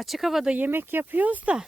Açık havada yemek yapıyoruz da.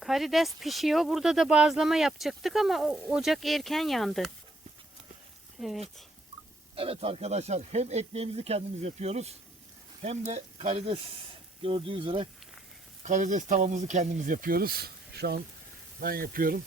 Karides pişiyor. Burada da bazlama yapacaktık ama ocak erken yandı. Evet. Evet arkadaşlar hem ekmeğimizi kendimiz yapıyoruz hem de karides gördüğünüz üzere karides tavamızı kendimiz yapıyoruz. Şu an ben yapıyorum.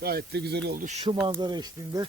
Gayet de güzel oldu. Şu manzara eşliğinde.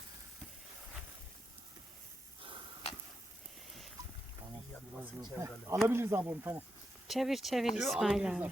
Heh, Alabiliriz abi onu tamam. Çevir çevir İsmail abi.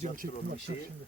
cam çektim yapacağım şimdi.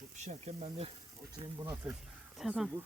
Bu pişerken ben de oturayım buna atayım. Tamam. Bu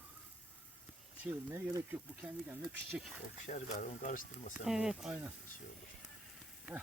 çevirmeye gerek yok. Bu kendi kendine pişecek. O pişer var onu karıştırma sen. Evet. Aynen. Şey olur.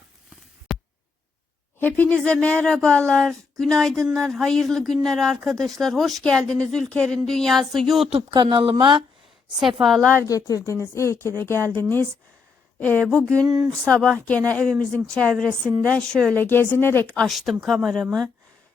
Hepinize merhabalar, günaydınlar, hayırlı günler arkadaşlar. Hoş geldiniz Ülker'in Dünyası YouTube kanalıma. Sefalar getirdiniz. İyi ki de geldiniz. Ee, bugün sabah gene evimizin çevresinde şöyle gezinerek açtım kameramı.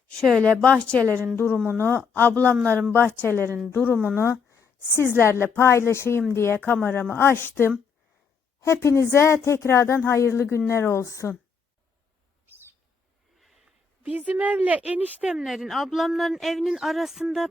Şöyle bahçelerin durumunu, ablamların bahçelerin durumunu sizlerle paylaşayım diye kameramı açtım. Hepinize tekrardan hayırlı günler olsun. Bizim evle eniştemlerin, ablamların evinin arasında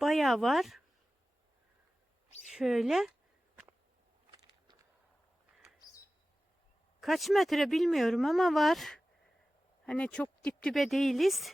bayağı var. Şöyle. Kaç metre bilmiyorum ama var. Hani çok dip dibe değiliz.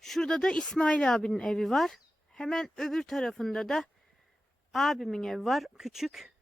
Şurada da İsmail abinin evi var. Hemen öbür tarafında da abimin evi var. Küçük.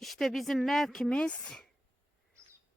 İşte bizim mevkimiz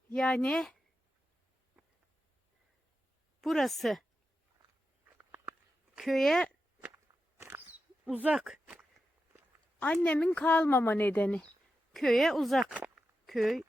yani burası. Köye uzak. Annemin kalmama nedeni. Köye uzak. Köy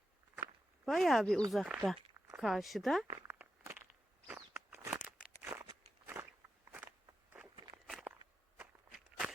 bayağı bir uzakta. Karşıda.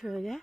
Şöyle.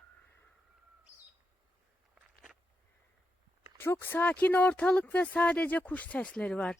Çok sakin ortalık ve sadece kuş sesleri var.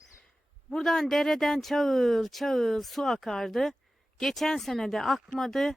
Buradan dereden çağıl çağıl su akardı. Geçen sene de akmadı.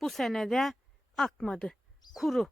Bu sene de akmadı. Kuru.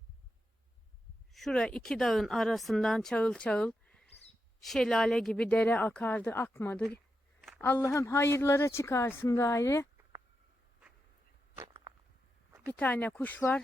Şura iki dağın arasından çağıl çağıl şelale gibi dere akardı akmadı. Allah'ım hayırlara çıkarsın gayri. Bir tane kuş var.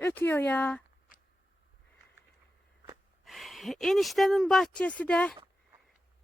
Ötüyor ya. Eniştemin bahçesi de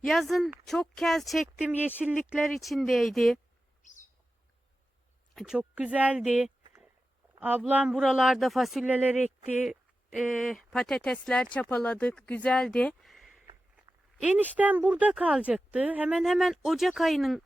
yazın çok kez çektim. Yeşillikler içindeydi. Çok güzeldi. Ablam buralarda fasulyeler ekti. E, patatesler çapaladık. Güzeldi. Eniştem burada kalacaktı. Hemen hemen Ocak ayının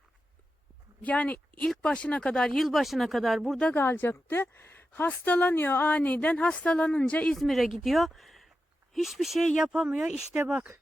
yani ilk başına kadar, yıl başına kadar burada kalacaktı. Hastalanıyor aniden. Hastalanınca İzmir'e gidiyor. Hiçbir şey yapamıyor. İşte bak.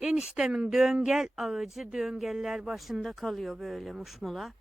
Eniştemin döngel ağacı döngeller başında kalıyor böyle muşmula.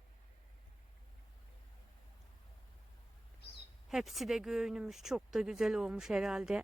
Hepsi de göğünümüş. Çok da güzel olmuş herhalde.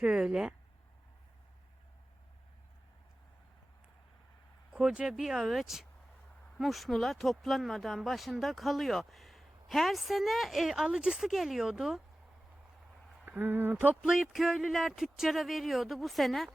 Şöyle. Koca bir ağaç muşmula toplanmadan başında kalıyor. Her sene e, alıcısı geliyordu. Hmm, toplayıp köylüler tüccara veriyordu. Bu sene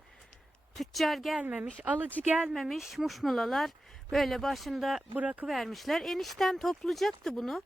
tüccar gelmemiş, alıcı gelmemiş. Muşmulalar böyle başında bırakıvermişler. Eniştem toplayacaktı bunu.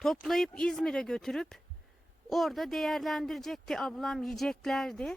Toplayıp İzmir'e götürüp orada değerlendirecekti. Ablam yiyeceklerdi.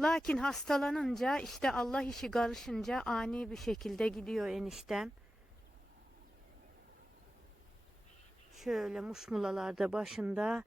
Lakin hastalanınca işte Allah işi karışınca ani bir şekilde gidiyor eniştem. Şöyle muşmulalarda başında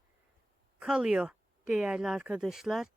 kalıyor değerli arkadaşlar.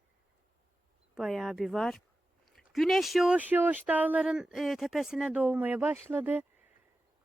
Bayağı bir var. Güneş yavaş yavaş dağların e, tepesine doğmaya başladı.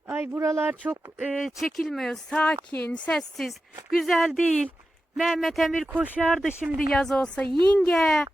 Ay buralar çok e, çekilmiyor. Sakin, sessiz, güzel değil. Mehmet Emir koşardı şimdi yaz olsa. Yenge,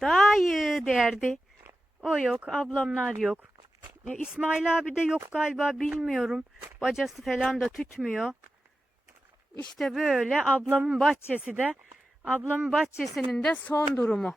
dayı derdi. O yok, ablamlar yok. E, İsmail abi de yok galiba bilmiyorum. Bacası falan da tütmüyor. İşte böyle ablamın bahçesi de ablamın bahçesinin de son durumu.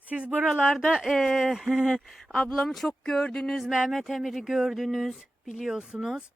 Siz buralarda eee, ablamı çok gördünüz, Mehmet Emir'i gördünüz, biliyorsunuz.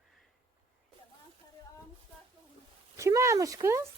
Kim almış kız?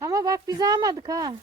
Ama bak biz almadık ha.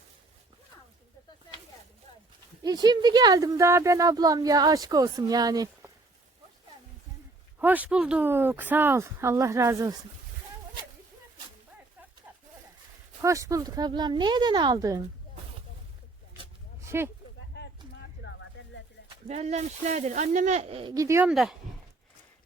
E şimdi geldim daha ben ablam ya aşk olsun yani. Hoş bulduk. Sağ ol. Allah razı olsun. Hoş bulduk ablam. Nereden aldın? Şey. Bellemişlerdir. Anneme e, gidiyorum da.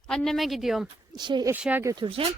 Anneme gidiyorum. Şey eşya götüreceğim.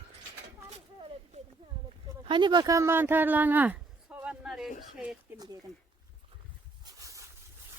Hani bakalım mantarlan ha. Soğanları şey ettim dedim.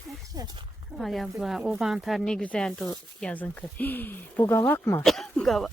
Neyse. Ay abla o mantar ne güzeldi o yazın kız. Bu gavak mı? Gava.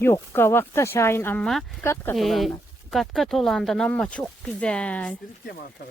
Yok gavakta Şahin ama Kat kat e, olanlar. kat kat olandan ama çok güzel. Dedik ya mantarı.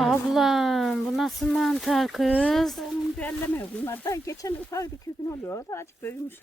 Ablam bu nasıl mantar kız? Onu bellemiyor bunlar da. Geçen ufak bir küpün oluyor. Da azıcık büyümüş.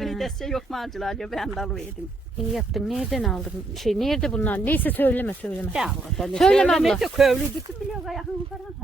Beni dese yok mu acılar diyor. Ben de alıverdim. iyi yaptın. Nereden aldın? Şey nerede bunlar? Neyse söyleme söyleme. Ya Söyleme söylemek abla. yok. Köylü bütün biliyor ayağını falan.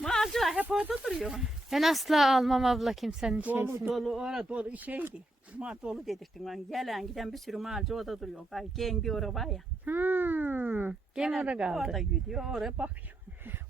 Macera hep orada duruyor. Ben asla almam abla kimsenin Dolu şeysini. dolu orada dolu şeydi. Ma dolu dedirttim ben. Gelen giden bir sürü malcı orada duruyor. Gay gengi orada var ya. Hmm, gene Gelen orada kaldı. Orada gidiyor oraya bakıyor.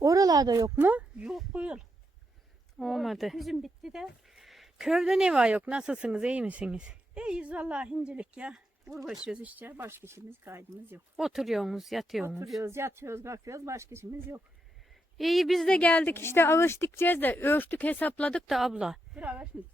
Oralarda yok mu? Yok bu yıl. Olmadı. Bizim bitti de. Köyde ne var yok? Nasılsınız? iyi misiniz? İyiyiz vallahi hincilik ya. Uğraşıyoruz işte. Başka işimiz kaydımız yok. Oturuyorsunuz, yatıyorsunuz. Oturuyoruz, yatıyoruz, kalkıyoruz. Başka işimiz yok. İyi biz de geldik işte ağaç dikeceğiz de ölçtük hesapladık da abla.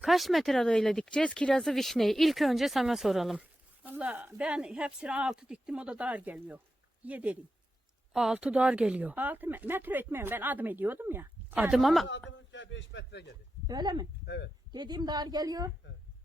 Kaç metre arayla dikeceğiz kirazı vişneyi? İlk önce sana soralım. Valla ben hepsine altı diktim. O da dar geliyor. Ye dedim. Altı dar geliyor. Altı me- metre etmiyorum. Ben adım ediyordum ya. Adım ama Adımın 5 metre geldi. Öyle mi? Evet. Dediğim dar geliyor.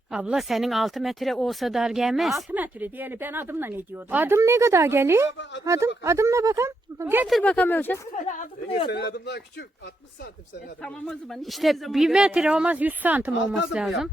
Abla senin altı metre olsa dar gelmez. Altı metre diyelim. Ben adımla ne diyordum? Adım ne kadar geliyor? Adım adımla bakalım. Getir bakalım ölçelim. Böyle adımlıyordum. adımdan küçük. 60 santim senin E, tamam o zaman. İşte size bir göre metre yani. olmaz 100 santim olması lazım.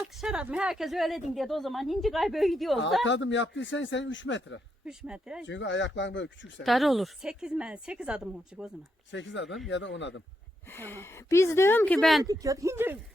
Altışar adım. Herkes öyle din dedi o zaman. Hinci gay böyle gidiyoruz da. Altı adım yaptıysan sen 3 metre. 3 metre. Çünkü ayakların böyle küçük senin. Dar olur. 8 metre. 8 adım olacak o zaman. 8 adım ya da 10 adım. Biz diyorum ki ben dikiyoruz.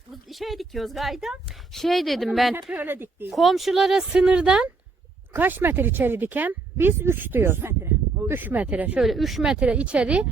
Hinci şey dikiyoruz gaydan. şey dedim ben Hep öyle komşulara sınırdan kaç metre içeri diken? Biz 3 diyoruz. 3 metre. O 3 metre şöyle 3 metre içeri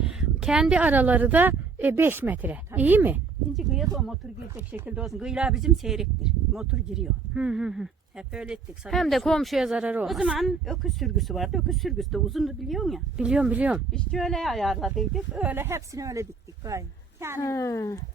kendi araları da 5 metre. İyi mi? İkinci kıyıya da o motor girecek şekilde olsun. Kıyılar bizim seyrektir. Motor giriyor. Hı hı hı. Hep öyle ettik. Hem de komşuya zararı O olmaz. zaman öküz sürgüsü vardı. Öküz sürgüsü de uzundu biliyorsun ya. Biliyorum biliyorum. Biz öyle ayarladıydık. Öyle hepsini öyle diktik gayrı. Yani Ha,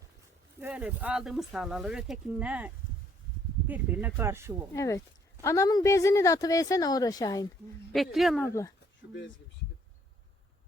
böyle aldığımız tarlalar ötekine birbirine karşı oldu. evet. Anamın bezini de atıversene oraya Şahin. Bekliyorum abla. Şu bez gibi şey.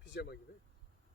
Pijama gibi.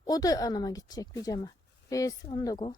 O da anama gidecek pijama. Bez onu da go.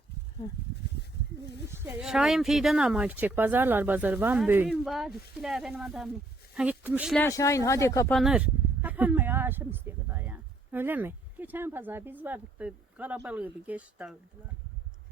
İşte. Şahin fidan almaya gidecek. Pazarlar pazarı var mı böyle? Benim var diktiler benim adamım. Ha gitmişler Şahin hadi kapanır. Kapanmıyor akşam istiyor kadar ya. Öyle mi? Geçen pazar biz vardık da kalabalığı bir geç dağıldılar.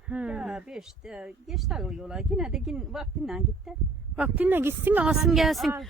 Ha. Ya beşte geç dağılıyorlar. Yine de gün vaktinden gitti. Bak dinle gitsin alsın gelsin. al.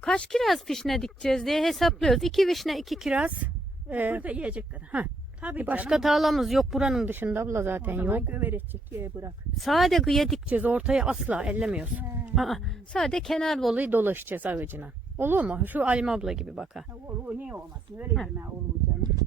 Kaç kiraz fişne dikeceğiz diye hesaplıyoruz. İki vişne iki kiraz. Ee, Burada yiyecek kadar. Heh. Tabii başka canım. tarlamız yok buranın dışında abla zaten O zaman yok. göverecek bırak. Sade gıya dikeceğiz ortaya asla ellemiyoruz. He. Aa, sade kenar doluyu dolaşacağız ağacına. Olur mu? Şu Alim abla gibi baka. Ha, O, o niye olmasın? Öyle yeme olur.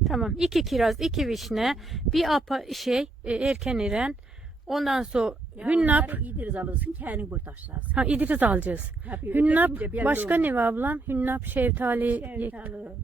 Tamam. iki kiraz, iki vişne, bir apa şey e, erken iren. Ondan sonra Ya hünnap. onları İdiriz alırsın kendin kurtaşlarsın. Ha İdris alacağız. Tabii, Hünnap ötekince belli başka olmaz. ne var ablam? Hünnap, şeftali Şevdalı.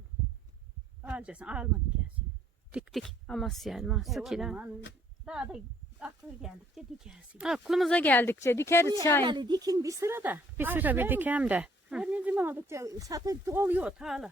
Alacaksın alma dikersin. diktik. Amasya E, elması zaman daha da aklı geldikçe dikersin. Aklımıza geldikçe dikeriz Şahin. evveli dikin bir sırada. Bir sıra bir dikem de. Her ne zaman oldukça satı oluyor tarla.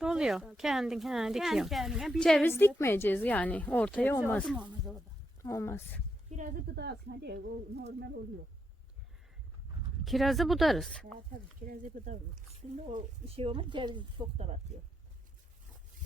Doluyor. Kendin ha Kendi dikiyorum. kendine Ceviz şey- dikmeyeceğiz yani. Ortaya Ceviz olmaz. olmaz orada. Olmaz. Biraz da gıdasın hadi o normal oluyor. Kirazı budarız. Ya tabii kirazı olur. Şimdi o şey olmaz ceviz çok da batıyor.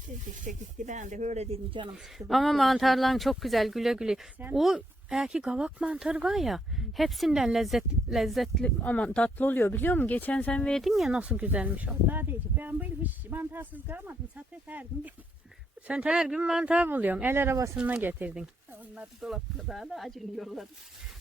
Siz işte gitti ben de öyle dedim canım sıktı. Ama mantarlan çok güzel güle güle. Sen- O belki gavak mantarı var ya. Hepsinden lezzet, lezzetli ama tatlı oluyor biliyor musun? Geçen sen verdin ya nasıl güzelmiş o. Daha değil. Ben böyle hiç mantarsız kalmadım. Satı her gün. Sen her gün mantar buluyorsun. El arabasına getirdin. O Onlar dolapta daha da acınıyorlar.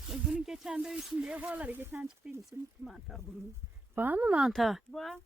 E, Bunu geçen dövüşüm diye havaları geçen çıktıymışsın. Mantar bunun. Var mı manta? Va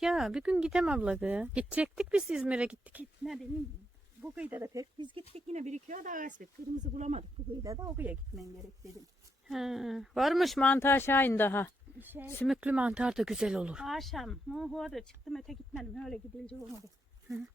Ya bir gün gidem abla kız. Gidecektik biz İzmir'e gittik. diyeyim bu kıyıda da pek biz gittik yine birikiyor da ağaçlık. Kırmızı bulamadık bu kıyıda da o kıyıya gitmen gerek dedim. Ha, varmış mantar Şahin daha. Şey, Sümüklü mantar da güzel olur. akşam mu da çıktım öte gitmedim öyle gidilince olmadı.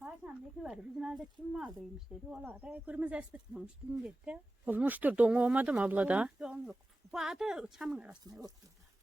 Akşam ne ki vardı bizim evde kim vardıymış dedi. Ola da kırmızı espet bulmuş dün dedi. Olmuştur don olmadım abla da. Don yok. Vardı çamın arasında yok.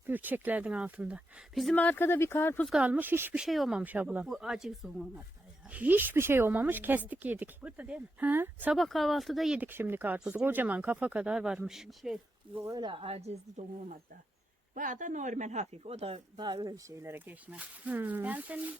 Gülçeklerden altında. Bizim arkada bir karpuz kalmış. Hiçbir şey olmamış ablam. Yok, bu acı hatta ya. Hiçbir şey olmamış. Kestik yedik. Burada değil mi? Ha, sabah kahvaltıda yedik şimdi karpuz. Kocaman kafa kadar varmış. Şey yok öyle acizli olmadı da. Var da normal hafif. O da daha öyle şeylere geçmez. Hmm. Ben senin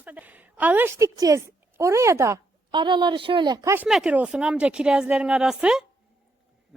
o kadar Ağaç dikeceğiz. Oraya da. Araları şöyle. Kaç metre olsun amca kirazların arası?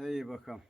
İyi bakalım.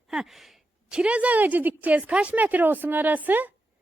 Kiraz ağacı dikeceğiz. Kaç metre olsun arası?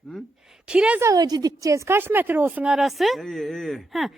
Hı? Kiraz ağacı dikeceğiz. Kaç metre olsun arası? İyi iyi. Hı,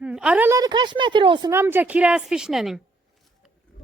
Araları kaç metre olsun amca kiraz fişnenin?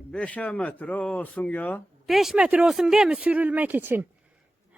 Beşer metre olsun ya. 5 metre olsun değil mi sürülmek için?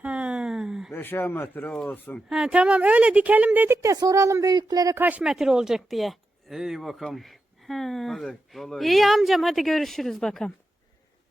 Ha. Beşer metre olsun. ha. Tamam öyle dikelim dedik de soralım büyüklere kaç metre olacak diye. İyi bakalım. Ha. Hadi kolay İyi amcam hadi görüşürüz bakalım.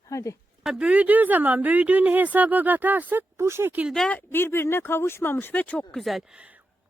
Hadi. Büyüdüğü zaman büyüdüğünü hesaba katarsak bu şekilde birbirine kavuşmamış ve çok güzel.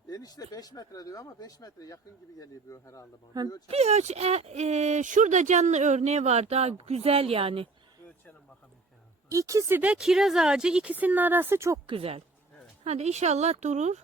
Enişte 5 metre diyor ama 5 metre yakın gibi geliyor bu herhalde Ha, bana. Ölçelim, Bir ölç, e, e, şurada canlı örneği var daha güzel yani. ölçelim bakalım. İkisi de kiraz ağacı, ikisinin arası çok güzel. Hadi inşallah durur.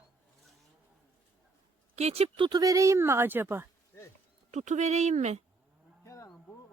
Geçip tutuvereyim mi acaba? Tutuvereyim mi? Kerem bu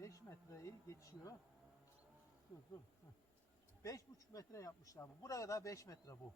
5 metreyi geçiyor. Dur dur. 5,5 metre yapmışlar bu. Buraya da 5 metre bu.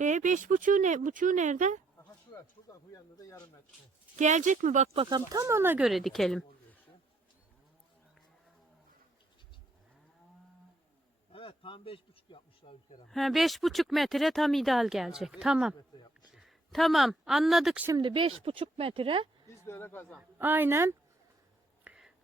E beş buçuğu ne? Buçuğu nerede? Aha şurada, şurada bu yanında da yarım metre. Gelecek mi bak bakalım. Tam ona göre dikelim. Evet tam 5,5 yapmışlar bir kere. Ha, beş buçuk metre tam ideal gelecek. Tamam. metre yapmışlar. Tamam. Anladık şimdi. Beş buçuk metre. Biz de öyle kazan. Aynen.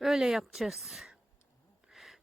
Öyle yapacağız.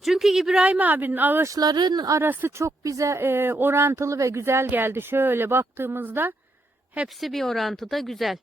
Çünkü İbrahim abinin ağaçların arası çok bize e, orantılı ve güzel geldi. Şöyle baktığımızda hepsi bir orantıda güzel.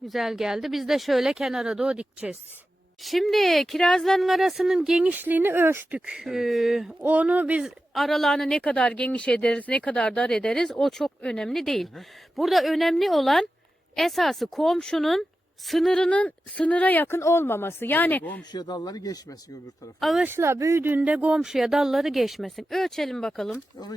Güzel geldi. Biz de şöyle kenara doğru dikeceğiz. Şimdi kirazların arasının genişliğini ölçtük. Ee, onu biz aralarını ne kadar geniş ederiz, ne kadar dar ederiz o çok önemli değil. Burada önemli olan esası komşunun sınırının sınıra yakın olmaması. Yani Komşuya dalları geçmesin öbür tarafa. ağaçla büyüdüğünde komşuya dalları geçmesin. Ölçelim bakalım. Onun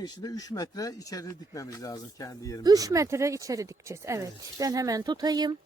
için de 3 metre içeri dikmemiz lazım kendi yerimizde. 3 metre içeri dikeceğiz. Evet. Ben hemen tutayım.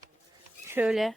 Şöyle.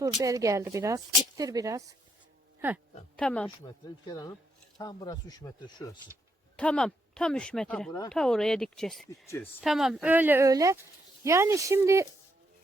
Dur beri geldi biraz. İttir biraz. Heh, tamam. 3 metre Ülker Hanım. Tam burası 3 metre şurası. Tamam. Tam 3 metre. bura. Ta oraya dikeceğiz. Dikeceğiz. Tamam öyle öyle. Yani şimdi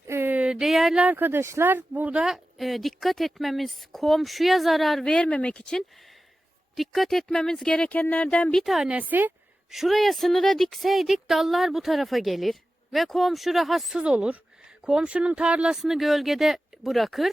e, değerli arkadaşlar burada e, dikkat etmemiz komşuya zarar vermemek için dikkat etmemiz gerekenlerden bir tanesi şuraya sınıra dikseydik dallar bu tarafa gelir ve komşu rahatsız olur. Komşunun tarlasını gölgede bırakır.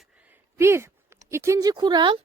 Bir. ikinci kural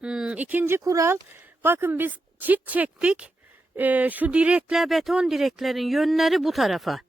Hmm, ikinci kural bakın biz çit çektik. Ee, şu direkler beton direklerin yönleri bu tarafa.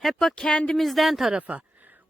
Hep bak kendimizden tarafa.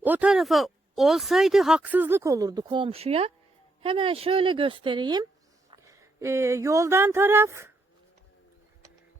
O tarafa olsaydı haksızlık olurdu komşuya. Hemen şöyle göstereyim. Ee, yoldan taraf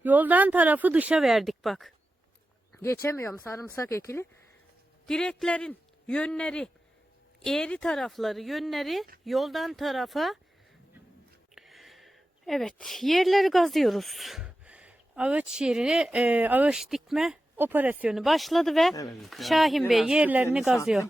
yoldan tarafı dışa verdik bak. Geçemiyorum sarımsak ekili. Direklerin yönleri eğri tarafları yönleri yoldan tarafa Evet, yerleri gazıyoruz. Ağaç yerini, e, ağaç dikme operasyonu başladı ve Şahin Bey yerlerini gazıyor.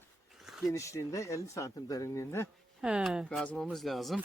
Genişliğinde 50 santim derinliğinde He, gazmamız lazım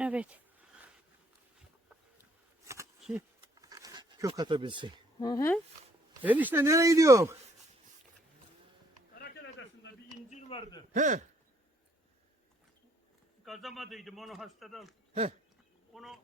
evet. ki kök atabilsin. Hı hı. Enişte nereye gidiyorsun? Karakel Adası'nda bir incir vardı. He. Kazamadıydım onu hastadan. Heh. Onu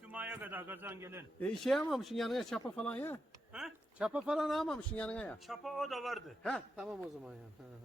Cuma'ya kadar kazan gelen. E, şey almamışsın yanına çapa falan ya. He? Çapa falan almamışsın yanına ya. Çapa o da vardı. Heh tamam o zaman ya. Hı hı.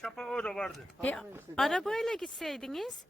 Çapa o da vardı. E, Tamam işte. arabayla gitseydiniz.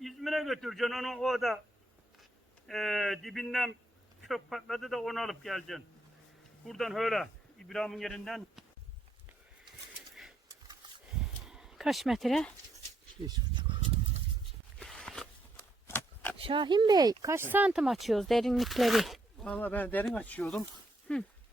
İzmir'e götüreceksin onu o da eee, dibinden kök patladı da onu alıp geleceksin. Buradan öyle İbrahim'in yerinden Kaç metre? Beş buçuk. Şahin Bey kaç santim açıyoruz derinlikleri? Valla ben derin açıyordum.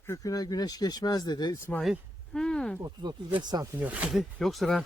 Köküne güneş geçmez dedi İsmail. Hmm. 30-35 santim yap dedi. Yoksa ben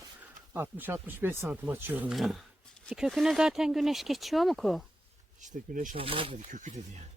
60-65 santim açıyorum yani. E, köküne zaten güneş geçiyor mu ko? İşte güneş almaz dedi kökü dedi yani.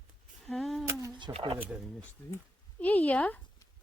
Ha. Çapayla derinleştireyim. İyi ya.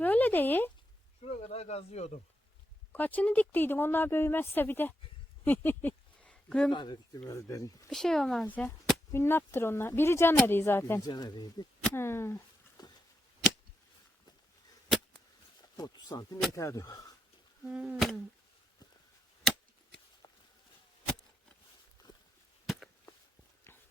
Böyle de iyi. Şuraya kadar gazlıyordum. Kaçını diktiydin onlar büyümezse bir de. Göm. Bir diktim öyle derin. Bir şey olmaz ya. Ünnaptır onlar. Biri can eriği zaten. Bir canedeydi. Ha. 30 santim yeterdi. Hmm.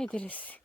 İdris.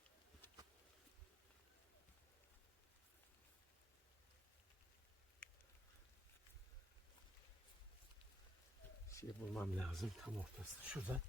Şey bulmam lazım tam ortası. Şurada.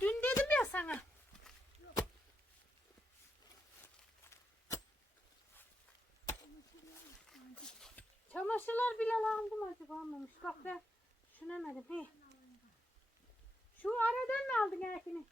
Dün dedim ya sana. Çamaşırlar bile landı mı acaba anlamış. Bak ben düşünemedim. He. Şu aradan mı aldın Erkin'i?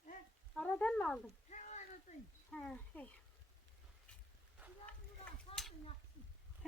Aradan mı aldın? He aradan. He, he.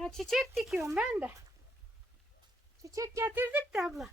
Ha, çiçek dikiyorum ben de. Çiçek getirdik de abla.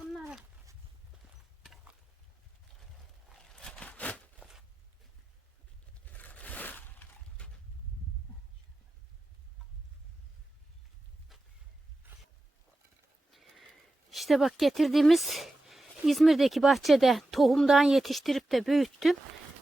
Onlara. İşte bak getirdiğimiz İzmir'deki bahçede tohumdan yetiştirip de büyüttüm.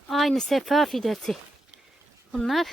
Aynı sefa fidesi. Bunlar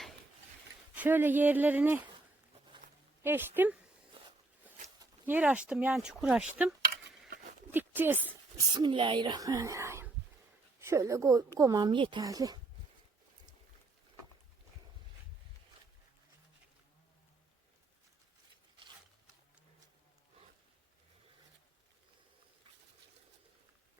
şöyle yerlerini eştim. Yer açtım yani çukur açtım. Dikeceğiz. Bismillahirrahmanirrahim. Şöyle go gomam yeterli.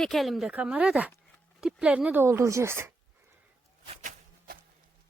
Tek elimde kamera da diplerini dolduracağız.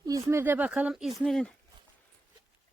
İzmir'de bakalım İzmir'in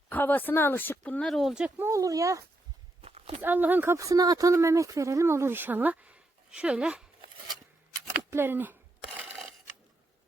havasına alışık bunlar olacak mı olur ya. Biz Allah'ın kapısına atalım emek verelim olur inşallah. Şöyle diplerini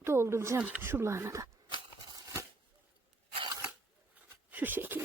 dolduracağım şuralarına da. Şu şekilde.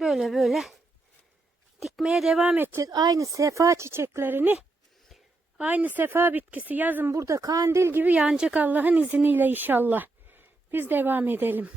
Böyle böyle dikmeye devam edeceğiz. Aynı sefa çiçeklerini aynı sefa bitkisi yazın burada kandil gibi yanacak Allah'ın izniyle inşallah. Biz devam edelim.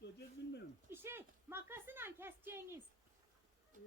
Toplayacağız bilmiyorum. Bir şey makasıyla keseceğiniz.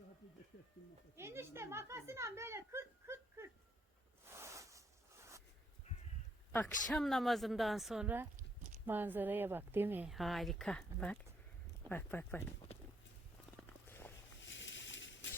Hafifçe kestim. Enişte makasıyla böyle kırt kırt kırt. Akşam namazından sonra manzaraya bak değil mi? Harika. Bak. Bak bak bak.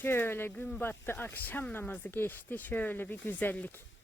Şöyle gün battı, akşam namazı geçti. Şöyle bir güzellik.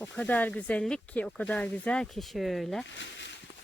O kadar güzellik ki, o kadar güzel ki şöyle.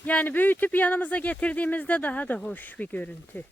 Yani büyütüp yanımıza getirdiğimizde daha da hoş bir görüntü.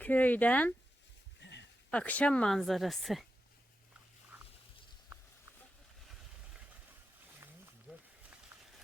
Köyden akşam manzarası.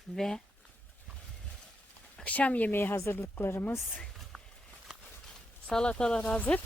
Ve akşam yemeği hazırlıklarımız. Salatalar hazır.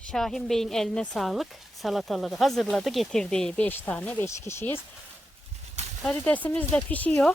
Şahin Bey'in eline sağlık. Salataları hazırladı, getirdi. 5 tane, 5 kişiyiz. Karidesimiz de pişiyor.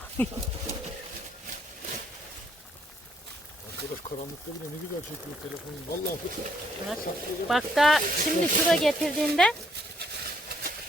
Arkadaş karanlıkta bile ne güzel çekiyor telefonu. Vallahi saklıyor. Bak da şimdi şuraya getirdiğinde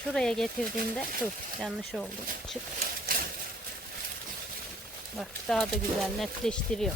şuraya getirdiğinde dur yanlış oldu. Çık. Bak daha da güzel netleştiriyor.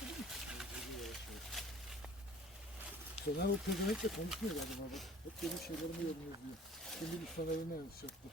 Soner o pezevenkle konuşmuyor galiba bak. Hep benim şeylerimi yorumluyor diyor. Şimdi bir Soner'ime yanlış yaptı.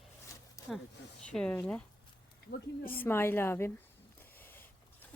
Şöyle. İsmail abim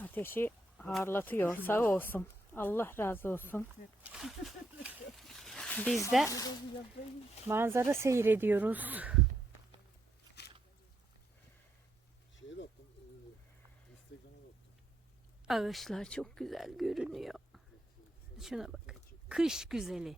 ateşi harlatıyor. Sağ olsun. Allah razı olsun. Biz de manzara seyrediyoruz. E, Instagram'a da attım. Ağaçlar çok güzel görünüyor. Şuna bak. Kış güzeli.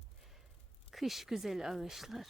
Kış güzeli ağaçlar.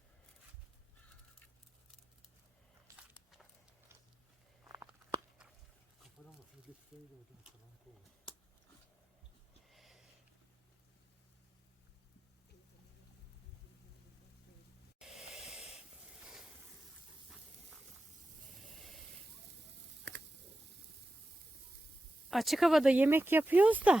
Açık havada yemek yapıyoruz da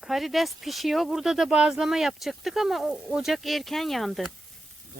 karides pişiyor. Burada da bazlama yapacaktık ama o ocak erken yandı.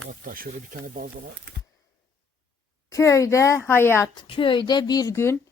Hatta şöyle bir tane bazlama Köyde hayat, köyde bir gün.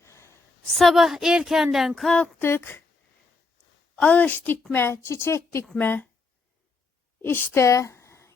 Sabah erkenden kalktık. Ağaç dikme, çiçek dikme. işte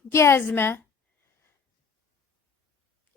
gezme.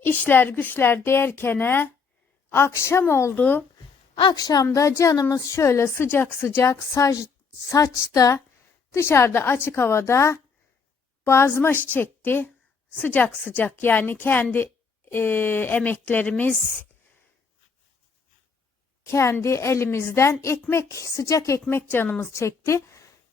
işler güçler derkene akşam oldu. Akşamda canımız şöyle sıcak sıcak saç, saçta dışarıda açık havada bazmaş çekti. Sıcak sıcak yani kendi e, emeklerimiz kendi elimizden ekmek sıcak ekmek canımız çekti.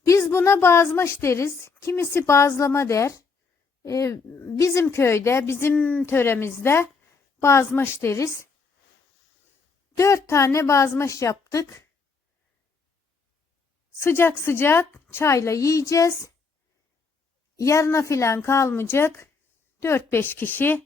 Biz buna bazmaş deriz. Kimisi bazlama der. E, bizim köyde bizim töremizde bazmaş deriz. Dört tane bazmaş yaptık. Sıcak sıcak çayla yiyeceğiz. Yarına filan kalmayacak. 4-5 kişi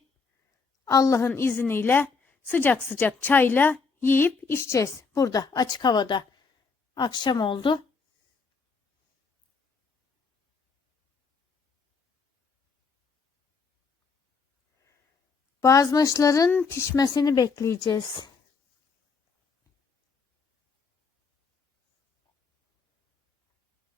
Allah'ın izniyle sıcak sıcak çayla yiyip içeceğiz burada açık havada. Akşam oldu. Bazmışların pişmesini bekleyeceğiz.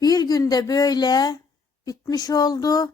Bir günde böyle bitmiş oldu.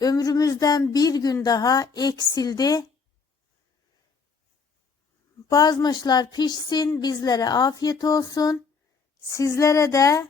Ömrümüzden bir gün daha eksildi. Bazmışlar pişsin, bizlere afiyet olsun. Sizlere de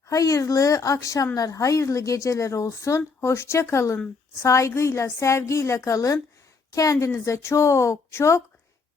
hayırlı akşamlar, hayırlı geceler olsun. Hoşça kalın, saygıyla, sevgiyle kalın. Kendinize çok çok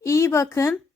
iyi bakın.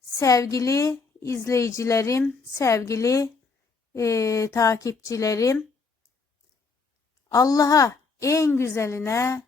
Sevgili izleyicilerim, sevgili e, takipçilerim Allah'a en güzeline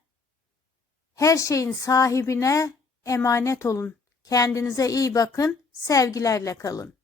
her şeyin sahibine emanet olun. Kendinize iyi bakın. Sevgilerle kalın.